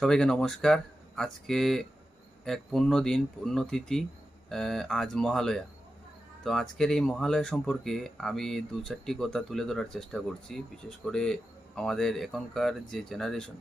সবাইকে নমস্কার। আজকে এক পুণ্যদিন পুণ্যতিথি আহ, আজ মহালয়া। তো আজকের এই মহালয়া সম্পর্কে আমি দু চারটি কথা তুলে ধরার চেষ্টা করছি। বিশেষ করে আমাদের এখনকার যে জেনারেশন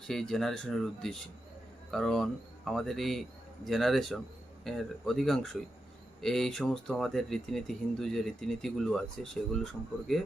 সেই জেনারেশনের উদ্দেশ্যে। কারণ আমাদের এই জেনারেশন এর অধিকাংশই এই সমস্ত আমাদের রীতিনীতি হিন্দু যে রীতিনীতিগুলো আছে সেগুলো সম্পর্কে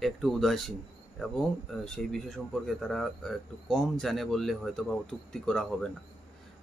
একটু উদাসীন। এবং সেই বিষয় সম্পর্কে তারা একটু কম জানে বললে হয়তো বা অতুক্তি করা হবে না।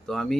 তো আমি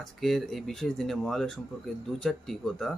আজকের এই বিশেষ দিনে মহালয়া সম্পর্কে দু চারটি কথা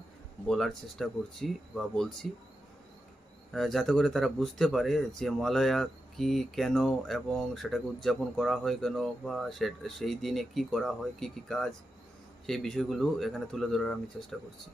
বলার চেষ্টা করছি বা বলছি। যাতে করে তারা বুঝতে পারে যে মহালয়া কি কেন এবং সেটাকে উদযাপন করা হয় কেন বা সেই দিনে কি করা হয়, কি কি কাজ, সেই বিষয়গুলো এখানে তুলে ধরার আমি চেষ্টা করছি।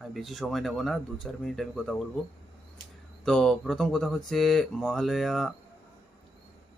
আমি বেশি সময় নেব না, দু চার মিনিট আমি কথা বলব। তো প্রথম কথা হচ্ছে, মহালয়া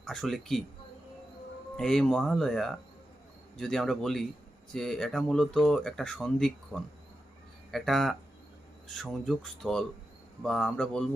আসলে কি? এই মহালয়া যদি আমরা বলি যে, এটা মূলত একটা সন্ধিক্ষণ, একটা সংযোগস্থল বা আমরা বলব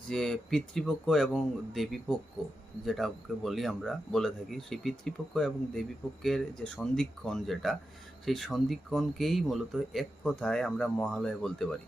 যে, পিতৃপক্ষ এবং দেবীপক্ষ যেটাকে বলি আমরা, বলে থাকি, সেই পিতৃপক্ষ এবং দেবীপক্ষের যে সন্ধিক্ষণ যেটা, সেই সন্ধিক্ষণকেই মূলত এক কথায় আমরা মহালয়া বলতে পারি।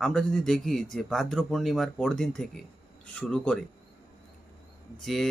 আমরা যদি দেখি যে ভাদ্র পূর্ণিমার পরদিন থেকে শুরু করে যে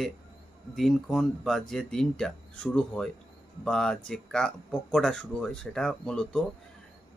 দিনক্ষণ বা যে দিনটা শুরু হয় বা যে পক্ষটা শুরু হয়, সেটা মূলত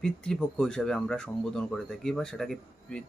পিতৃপক্ষ হিসাবে আমরা সম্বোধন করে থাকি বা সেটাকে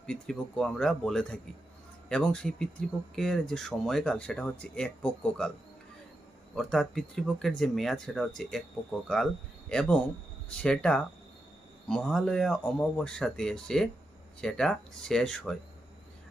পিতৃপক্ষ আমরা বলে থাকি। এবং সেই পিতৃপক্ষের যে সময়কাল, সেটা হচ্ছে এক পক্ষকাল অর্থাৎ পিতৃপক্ষের যে মেয়াদ, সেটা হচ্ছে এক পক্ষকাল এবং সেটা মহালয়া অমাবস্যাতে এসে সেটা শেষ হয়।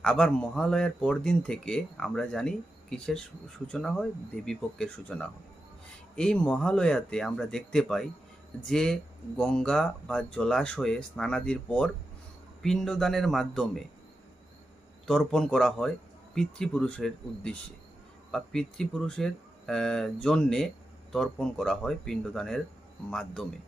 আবার মহালয়ার পরদিন থেকে আমরা জানি কিসের সূচনা হয়? দেবীপক্ষের সূচনা হয়। এই মহালয়াতে আমরা দেখতে পাই যে গঙ্গা বা জলাশয়ে স্নানাদির পর পিণ্ডদানের মাধ্যমে তর্পণ করা হয় পিতৃপুরুষের উদ্দেশ্যে বা পিতৃপুরুষের জন্যে তর্পণ করা হয় পিণ্ডদানের মাধ্যমে।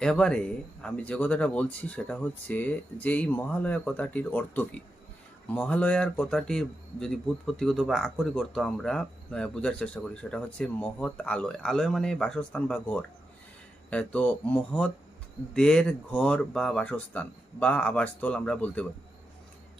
এবারে আমি যে কথাটা বলছি সেটা হচ্ছে যে এই মহালয়া কথাটির অর্থ কী? মহালয়ার কথাটির যদি বুৎপত্তিগত বা আকরিক অর্থ আমরা বোঝার চেষ্টা করি, সেটা হচ্ছে মহৎ আলয়। আলয় মানে বাসস্থান বা ঘর। তো মহৎ দের ঘর বা বাসস্থান বা আবাসস্থল আমরা বলতে পারি।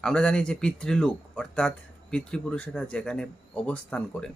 আমরা জানি যে পিতৃলোক, অর্থাৎ পিতৃপুরুষেরা যেখানে অবস্থান করেন,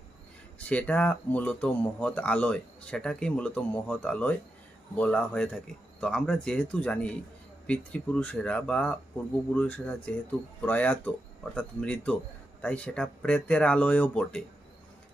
সেটা মূলত মহৎ আলয়। সেটাকেই মূলত মহৎ আলয় বলা হয়ে থাকে। তো আমরা যেহেতু জানি পিতৃপুরুষেরা বা পূর্বপুরুষেরা যেহেতু প্রয়াত, অর্থাৎ মৃত, তাই সেটা প্রেতের আলয়ও বটে।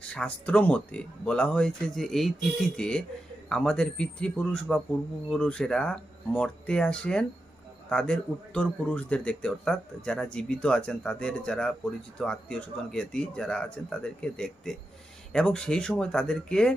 শাস্ত্র মতে বলা হয়েছে যে এই তিথিতে আমাদের পিতৃপুরুষ বা পূর্বপুরুষেরা মর্তে আসেন তাদের উত্তর পুরুষদের দেখতে। অর্থাৎ যারা জীবিত আছেন, তাদের যারা পরিচিত আত্মীয় স্বজন জ্ঞাতি যারা আছেন তাদেরকে দেখতে। এবং সেই সময় তাদেরকে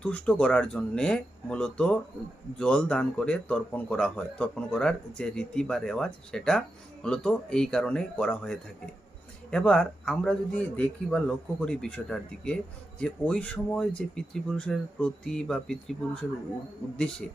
তুষ্ট করার জন্যে মূলত জল দান করে তর্পণ করা হয়। তর্পণ করার যে রীতি বা রেওয়াজ, সেটা মূলত এই কারণে করা হয়ে থাকে। এবার আমরা যদি দেখি বা লক্ষ্য করি বিষয়টার দিকে, যে ওই সময় যে পিতৃপুরুষের প্রতি বা পিতৃপুরুষের উদ্দেশ্যে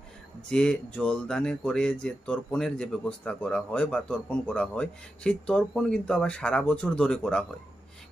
যে জলদানে করে যে তর্পণের যে ব্যবস্থা করা হয় বা তর্পণ করা হয়, সেই তর্পণ কিন্তু আবার সারা বছর ধরে করা হয়।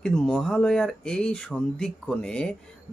কিন্তু মহালয়ার এই সন্ধিক্ষণে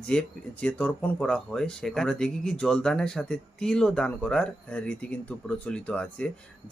যে যে তর্পণ করা হয়, সেখানে আমরা দেখি কি জলদানের সাথে তিলও দান করার রীতি কিন্তু প্রচলিত আছে,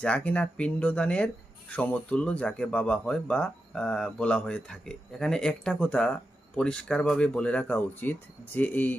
যা কিনা পিণ্ডদানের সমতুল্য, যাকে বাবা হয় বা বলা হয়ে থাকে। এখানে একটা কথা পরিষ্কারভাবে বলে রাখা উচিত যে, এই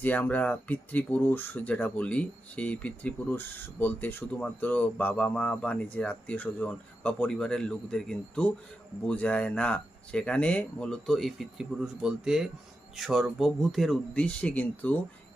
যে আমরা পিতৃপুরুষ যেটা বলি, সেই পিতৃপুরুষ বলতে শুধুমাত্র বাবা মা বা নিজের আত্মীয় স্বজন বা পরিবারের লোকদের কিন্তু বোঝায় না। সেখানে মূলত এই পিতৃপুরুষ বলতে সর্বভূতের উদ্দেশ্যে কিন্তু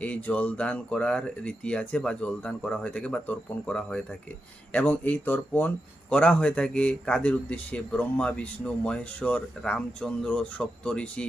এই জলদান করার রীতি আছে বা জলদান করা হয়ে থাকে বা তর্পণ করা হয়ে থাকে। এবং এই তর্পণ করা হয়ে থাকে কাদের উদ্দেশ্যে? ব্রহ্মা, বিষ্ণু, মহেশ্বর, রামচন্দ্র, সপ্তঋষি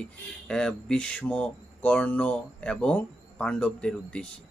ভীষ্ম, কর্ণ এবং পাণ্ডবদের উদ্দেশ্যে।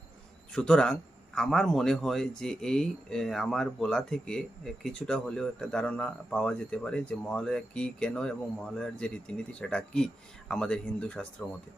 সুতরাং আমার মনে হয় যে এই আমার বলা থেকে কিছুটা হলেও একটা ধারণা পাওয়া যেতে পারে যে মহালয়া কি, কেন এবং মহালয়ার যে রীতিনীতি সেটা কি আমাদের হিন্দু শাস্ত্র মতে।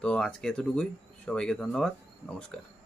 তো আজকে এতটুকুই। সবাইকে ধন্যবাদ। নমস্কার।